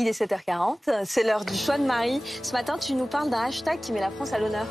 Il est 7h40, c'est l'heure du choix de Marie. Ce matin, tu nous parles d'un hashtag qui met la France à l'honneur.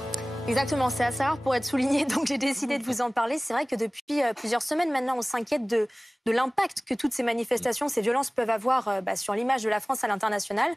Exactement, c'est à savoir pour être souligné, donc j'ai décidé de vous en parler. C'est vrai que depuis euh, plusieurs semaines maintenant, on s'inquiète de, l'impact que toutes ces manifestations, ces violences peuvent avoir euh, bah, sur l'image de la France à l'international.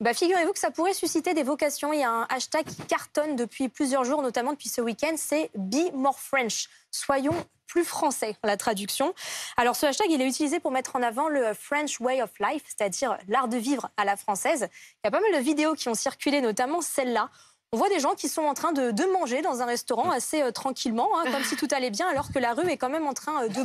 Bah, Figurez-vous que ça pourrait susciter des vocations. Il y a un hashtag qui cartonne depuis plusieurs jours, notamment depuis ce week-end, c'est Be More French. Soyons plus français, la traduction. Alors ce hashtag, il est utilisé pour mettre en avant le French Way of Life, c'est-à-dire l'art de vivre à la française. Il y a pas mal de vidéos qui ont circulé, notamment celle-là. On voit des gens qui sont en train de, manger dans un restaurant assez euh, tranquillement, hein, comme si tout allait bien, alors que la rue est quand même en train euh, de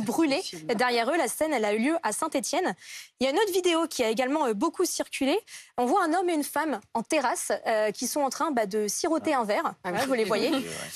brûler. Derrière eux, la scène, elle a eu lieu à Saint-Étienne. Il y a une autre vidéo qui a également euh, beaucoup circulé. On voit un homme et une femme en terrasse qui sont en train bah, de siroter un verre. Ah vous les voyez.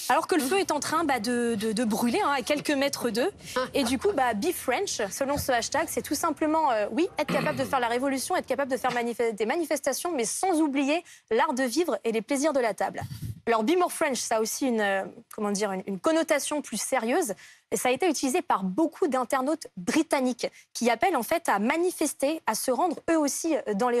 Alors que le feu est en train bah, de, brûler hein, à quelques mètres d'eux. Et du coup, bah, Be French, selon ce hashtag, c'est tout simplement, oui, être capable de faire la révolution, être capable de faire des manifestations, mais sans oublier l'art de vivre et les plaisirs de la table. Alors, Be More French, ça a aussi une, euh, comment dire, une, connotation plus sérieuse. Et ça a été utilisé par beaucoup d'internautes britanniques qui appellent en fait à manifester, à se rendre eux aussi euh, dans les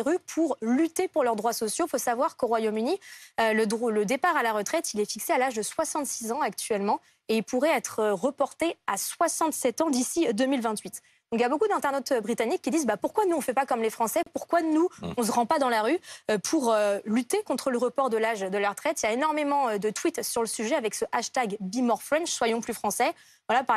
rues pour lutter pour leurs droits sociaux. Il faut savoir qu'au Royaume-uni, euh, le, le départ à la retraite, il est fixé à l'âge de 66 ans actuellement et il pourrait être reporté à 67 ans d'ici 2028 il y a beaucoup d'internautes euh, britanniques qui disent bah, pourquoi nous on ne fait pas comme les Français? Pourquoi nous mmh. on ne se rend pas dans la rue euh, pour euh, lutter contre le report de l'âge de la retraite? Il y a énormément de tweets sur le sujet avec ce hashtag Be More French, soyons plus français. Voilà par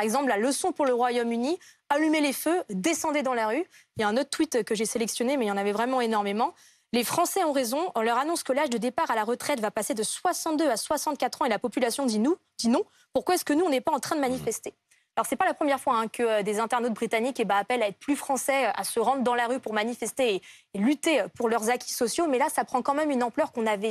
exemple la leçon pour le Royaume-Uni allumez les feux, descendez dans la rue. Il y a un autre tweet que j'ai sélectionné, mais il y en avait vraiment énormément. Les Français ont raison. On leur annonce que l'âge de départ à la retraite va passer de 62 à 64 ans et la population dit, nous, dit non. Pourquoi est-ce que nous, on n'est pas en train de manifester? Alors, c'est pas la première fois hein, que euh, des internautes britanniques eh ben, appellent à être plus français, à se rendre dans la rue pour manifester et, lutter pour leurs acquis sociaux. Mais là, ça prend quand même une ampleur qu'on n'avait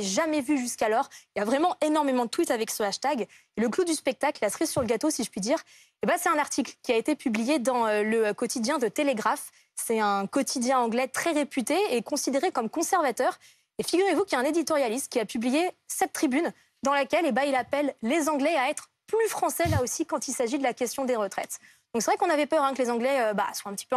jamais vue jusqu'alors. Il y a vraiment énormément de tweets avec ce hashtag. Et le clou du spectacle, la cerise sur le gâteau, si je puis dire, eh ben, c'est un article qui a été publié dans euh, le quotidien de Télégraphe. C'est un quotidien anglais très réputé et considéré comme conservateur. Et figurez-vous qu'il y a un éditorialiste qui a publié cette tribune dans laquelle eh ben, il appelle les Anglais à être plus français là aussi quand il s'agit de la question des retraites. Donc c'est vrai qu'on avait peur hein, que les Anglais euh, bah, soient un petit peu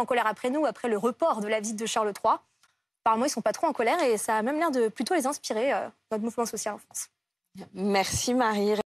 en colère après nous, après le report de la visite de Charles III. Apparemment, ils sont pas trop en colère et ça a même l'air de plutôt les inspirer, euh, notre mouvement social en France. Merci Marie.